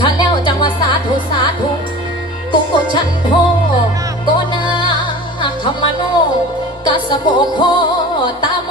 ข้าแล้วจังว่าสาธุสาธุกุกุชันโพโกนาธรรโนกัสโบโพตาม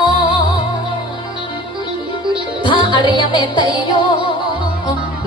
พระอริยเมตโย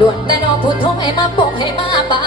ล้วนแต่นอพุทโธให้มาปกให้มาบา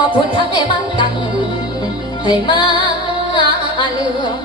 อพุทธให้มันกังให้มาเลือม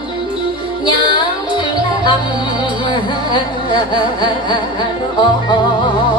ยังลำรอ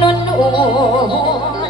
luôn ồ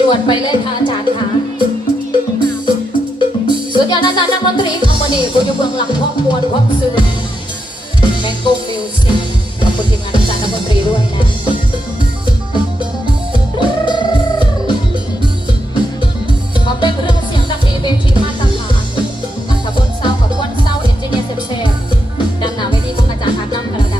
จวดไปเลยค่ะจารค่ะสุดยอดนักดนตรีคอมมานีผู้อยู่เบื้องหลังความมวลความสื่อแมงโก้มิวสิกขอบคุณทีมงานอาจานย์นักดนตรีด้วยนะ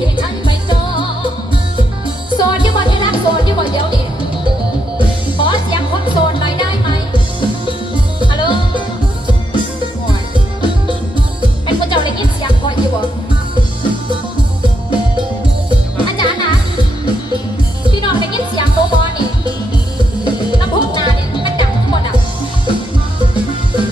ที่พี่ใช้ไป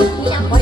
มา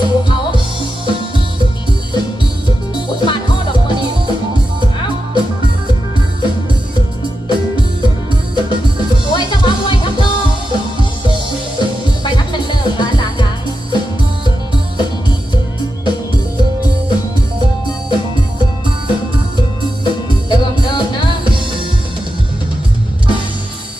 so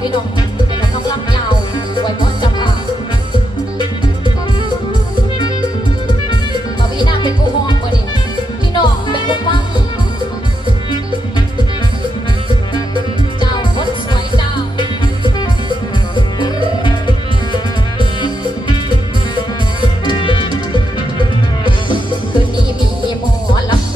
We.